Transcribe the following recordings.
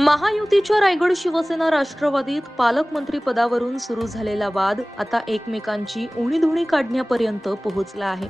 महायुतीच्या रायगड शिवसेना राष्ट्रवादीत पालकमंत्री पदावरून सुरू झालेला वाद आता एकमेकांची उणीधुणी काढण्यापर्यंत पोहोचला आहे.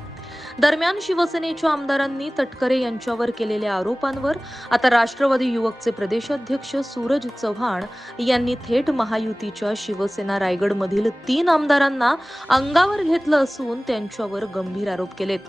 दरम्यान शिवसेनेच्या आमदारांनी तटकरे यांच्यावर केलेल्या आरोपांवर आता राष्ट्रवादी युवकचे प्रदेशाध्यक्ष सूरज चव्हाण यांनी थेट महायुतीच्या शिवसेना रायगडमधील तीन आमदारांना अंगावर घेतलं असून त्यांच्यावर गंभीर आरोप केलेत.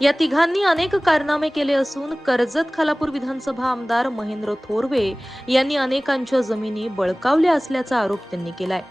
या तिघांनी अनेक कारनामे केले असून कर्जत खालापूर विधानसभा आमदार महेंद्र थोरवे यांनी अनेकांच्या जमिनी बळकावल्या असल्याचा आरोप त्यांनी केलाय.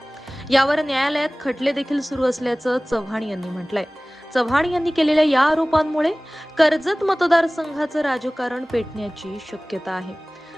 यावर न्यायालयात खटले देखील सुरू असल्याचं चव्हाण यांनी म्हटलंय. चव्हाण यांनी केलेल्या या आरोपांमुळे कर्जत मतदारसंघाचं राजकारण पेटण्याची शक्यता आहे.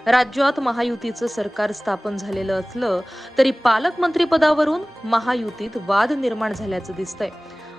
राज्यात महायुतीचं सरकार स्थापन झालेलं असलं तरी पालकमंत्रीपदावरून महायुतीत वाद निर्माण झाल्याचं दिसतंय.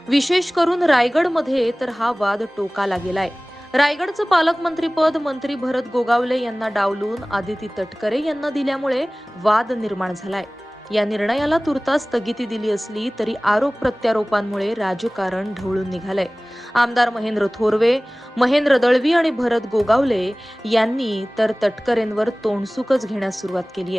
विशेष करून रायगडमध्ये तर हा वाद टोकाला गेलाय रायगडचं पालकमंत्रीपद मंत्री भरत गोगावले यांना डावलून आदिती तटकरे यांना दिल्यामुळे वाद निर्माण झालाय. या निर्णयाला तुर्तास स्थगिती दिली असली तरी आरोप प्रत्यारोपांमुळे राजकारण ढवळून निघालंय. आमदार महेंद्र थोरवे महेंद्र दळवी आणि भरत गोगावले यांनी तर तटकरेंवर तोंडसुकच घेण्यास सुरुवात केली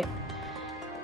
आहे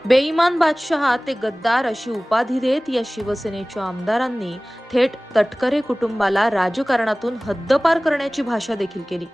बेईमान बादशहा ते गद्दार अशी उपाधी देत या शिवसेनेच्या आमदारांनी थेट तटकरे कुटुंबाला राजकारणातून हद्दपार करण्याची भाषा देखील केली.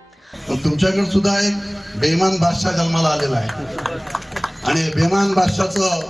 तुमच्याकडे सुद्धा एक बेमान बादशाह जन्माला आलेला आहे. आणि बेमान बादशाचं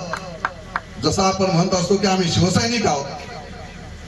जसं आपण म्हणत असतो की आम्ही शिवसैनिक आहोत.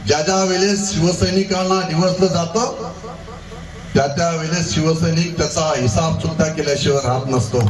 ज्या ज्या वेळेस शिवसैनिकांना निवडलं जातं त्या त्या वेळेस शिवसैनिक त्याचा हिसाब सुद्धा केल्याशिवाय राहत नसतो.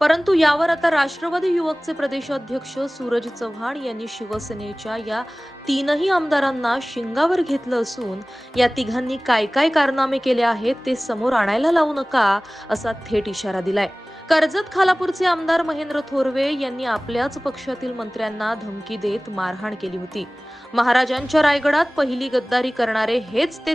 परंतु यावर आता राष्ट्रवादी युवकचे प्रदेशाध्यक्ष सूरज चव्हाण यांनी शिवसेनेच्या या तीनही आमदारांना शिंगावर घेतलं असून या तिघांनी काय काय कारनामे केले आहेत ते समोर आणायला लावू नका असा थेट इशारा दिलाय. कर्जत खालापूरचे आमदार महेंद्र थोरवे यांनी आपल्याच पक्षातील मंत्र्यांना धमकी देत मारहाण केली होती. महाराजांच्या रायगडात पहिली गद्दारी करणारे हेच ते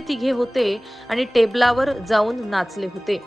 तिघे होते आणि टेबलावर जाऊन नाचले होते.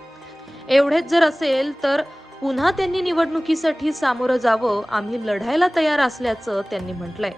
एवढेच जर असेल तर पुन्हा त्यांनी निवडणुकीसाठी सामोरं जावं आम्ही लढायला तयार असल्याचं त्यांनी म्हटलंय.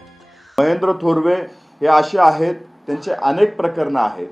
महेंद्र थोरवे हे असे आहेत त्यांचे अनेक प्रकरणं आहेत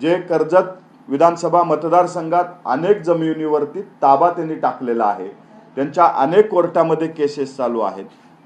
जे कर्जत विधानसभा मतदारसंघात अनेक जमिनीवरती ताबा त्यांनी टाकलेला आहे. त्यांच्या अनेक कोर्टामध्ये केसेस चालू आहेत.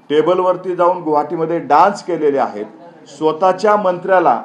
टेबलवरती जाऊन गुवाहाटीमध्ये डान्स केलेले आहेत. स्वतःच्या मंत्र्याला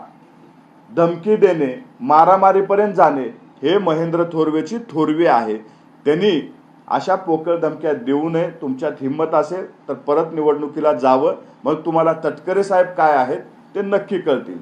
धमकी देणे मारामारीपर्यंत जाणे हे महेंद्र थोरवेची थोरवी आहे. त्यांनी अशा पोकळ धमक्या देऊ नये तुमच्यात हिंमत असेल तर परत निवडणुकीला जावं. मग तुम्हाला तटकरे साहेब काय आहेत ते नक्की कळतील.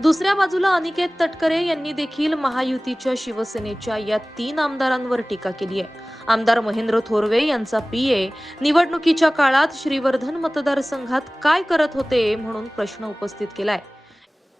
दुसऱ्या बाजूला अनिकेत तटकरे यांनी देखील महायुतीच्या शिवसेनेच्या या तीन आमदारांवर टीका केली आहे. आमदार महेंद्र थोरवे यांचा पीए निवडणुकीच्या काळात श्रीवर्धन मतदारसंघात काय करत होते म्हणून प्रश्न उपस्थित केलाय.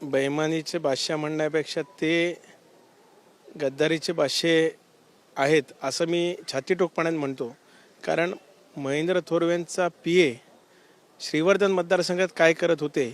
बैमानीचे भाष्य म्हणण्यापेक्षा ते गद्दारीचे भाष्य आहेत असं मी छाती टोकपणाने म्हणतो. कारण महेंद्र थोरवेंचा पी ए श्रीवर्धन मतदारसंघात काय करत होते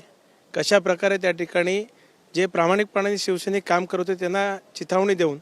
कशा प्रकारे त्या ठिकाणी जे प्रामाणिकपणाने शिवसैनिक काम करत होते त्यांना चिथावणी देऊन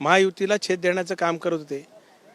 महायुतीला छेद देण्याचं काम करत होते.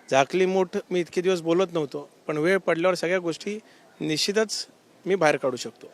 झाकली मोठ मी इतके दिवस बोलत नव्हतो पण वेळ पडल्यावर सगळ्या गोष्टी निश्चितच मी बाहेर काढू शकतो.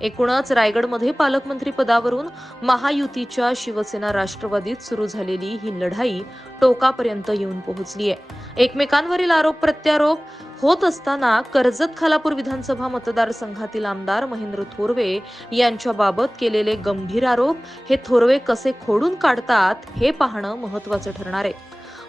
एकूणच रायगडमध्ये पालकमंत्री पदावरून महायुतीच्या शिवसेना राष्ट्रवादीत सुरू झालेली ही लढाई टोकापर्यंत येऊन पोहोचली आहे एकमेकांवरील आरोप प्रत्यारोप होत असताना कर्जत खालापूर विधानसभा मतदारसंघातील आमदार महेंद्र थोरवे यांच्याबाबत केलेले गंभीर आरोप हे थोरवे कसे खोडून काढतात हे पाहणं महत्वाचं ठरणार आहे.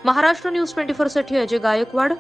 महाराष्ट्र न्यूज ट्वेंटी फोरसाठी अजय गायकवाड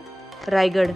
रायगड.